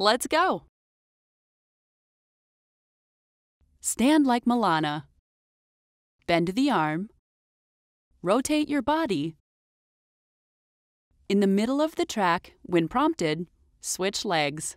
Let's go. Stand like Milana. Bend the arm. Rotate your body. In the middle of the track, when prompted, switch legs.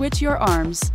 Switch your arms.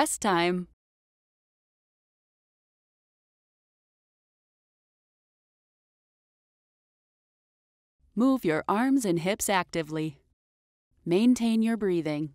Rest time. Move your arms and hips actively. Maintain your breathing.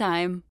Time.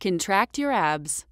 Contract your abs.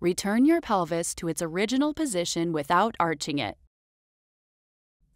Return your pelvis to its original position without arching it.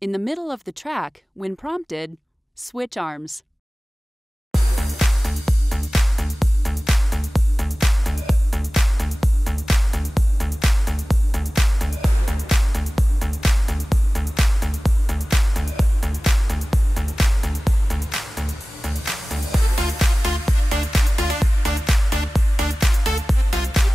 In the middle of the track, when prompted, switch arms.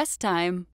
Rest time.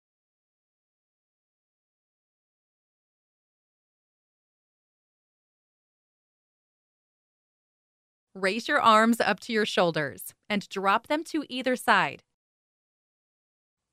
Raise your arms up to your shoulders and drop them to either side.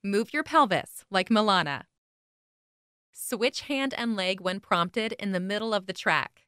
Move your pelvis like Milana. Switch hand and leg when prompted in the middle of the track.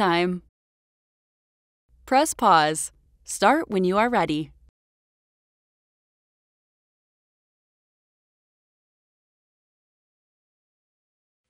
Time. Press pause. Start when you are ready.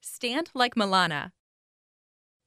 Stand like Milana.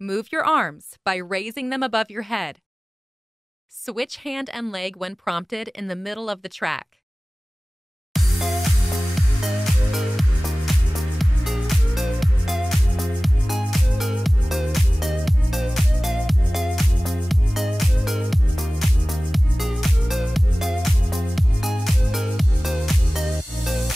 Move your arms by raising them above your head. Switch hand and leg when prompted in the middle of the track.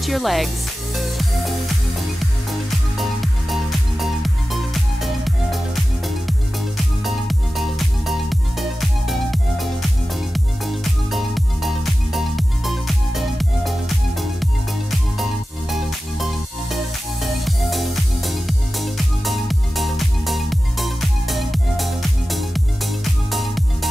Switch your legs.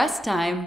Rest time.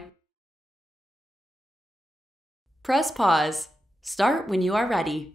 Press pause. Start when you are ready.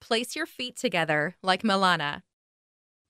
Place your feet together like Milana.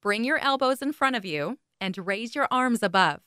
Bring your elbows in front of you and raise your arms above.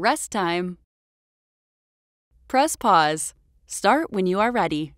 Rest time. Press pause. Start when you are ready.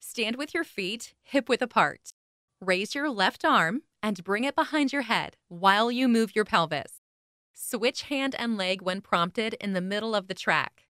Stand with your feet hip width apart. Raise your left arm and bring it behind your head while you move your pelvis. Switch hand and leg when prompted in the middle of the track.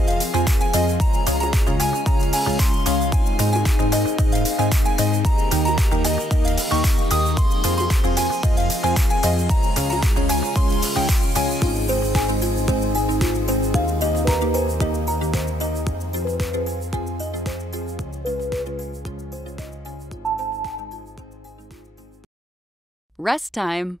Rest time.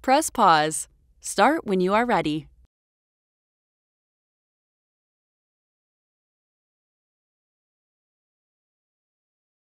Press pause. Start when you are ready.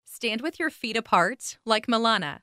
Stand with your feet apart like Milana.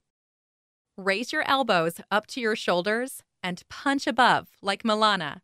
Raise your elbows up to your shoulders and punch above like Milana.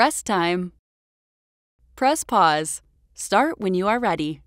Rest time. Press pause. Start when you are ready.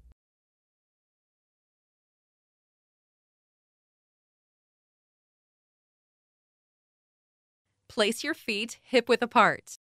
Place your feet hip width apart.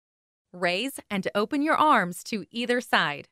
Raise and open your arms to either side.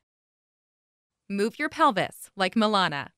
Move your pelvis like Milana.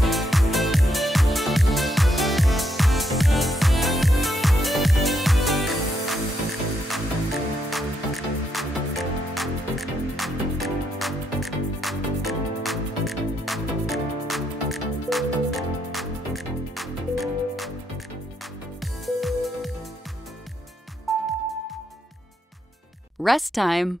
Rest time.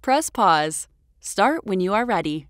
Press pause. Start when you are ready.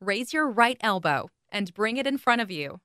Raise your right elbow and bring it in front of you.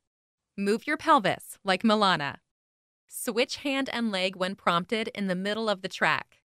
Move your pelvis like Milana. Switch hand and leg when prompted in the middle of the track.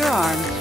Your arm.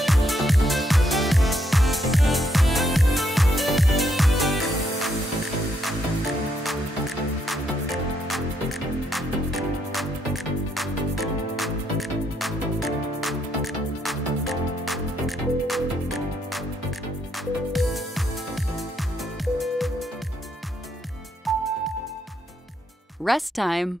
Rest time.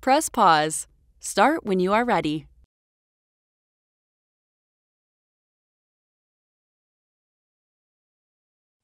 Press pause. Start when you are ready.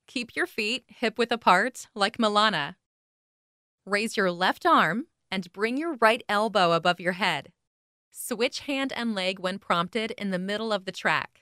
Keep your feet hip width apart like Milana. Raise your left arm and bring your right elbow above your head. Switch hand and leg when prompted in the middle of the track.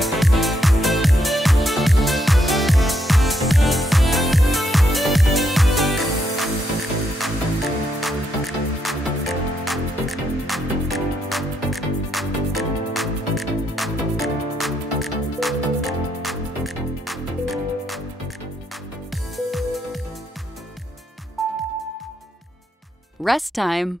Rest time.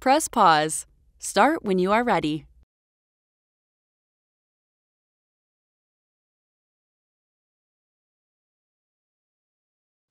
Press pause. Start when you are ready.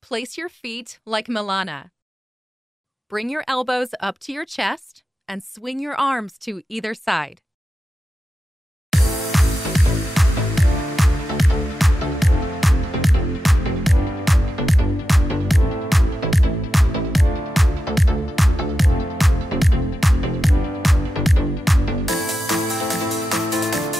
Place your feet like Milana. Bring your elbows up to your chest and swing your arms to either side.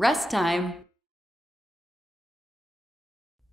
Rest time.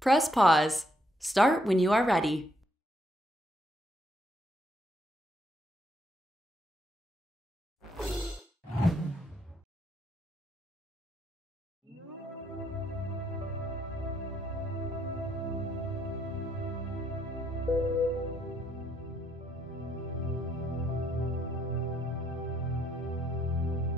Press pause. Start when you are ready.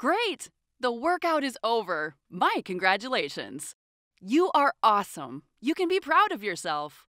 Great! The workout is over. My congratulations. You are awesome. You can be proud of yourself.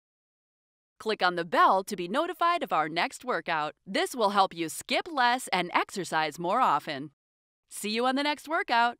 Click on the bell to be notified of our next workout. This will help you skip less and exercise more often. See you on the next workout.